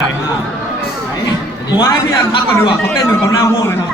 ผมว่าให้พี่อันพักก่อนดีกว่าเขาเต้นอยู่เขาหน้าม้วงเลยครับ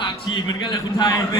ปากฉีกเหมือนกันเลยคุณไทยแหม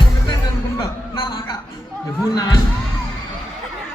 คุณเต้นจนคุณแบบน่ารักอะอย่าพูดนาน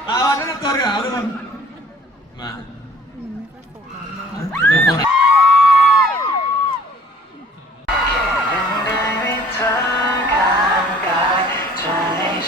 เอาแนะนำตัวดีกว่าทุกคนมาเรื่องคนไหน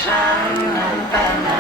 ฉันนั้นเป็น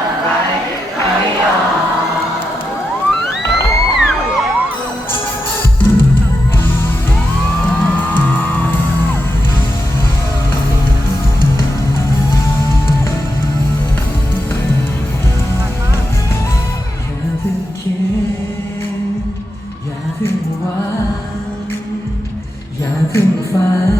ขึ้นฟ้า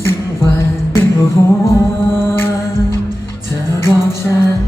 ขึ้นวันขึ้นหัวเธอบอกฉัน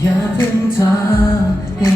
อย่าเพิ่งท้อให้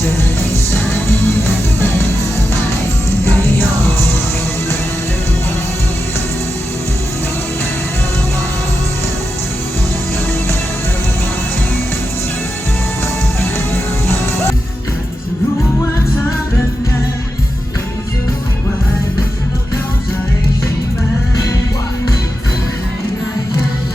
said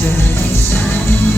เจอฉัน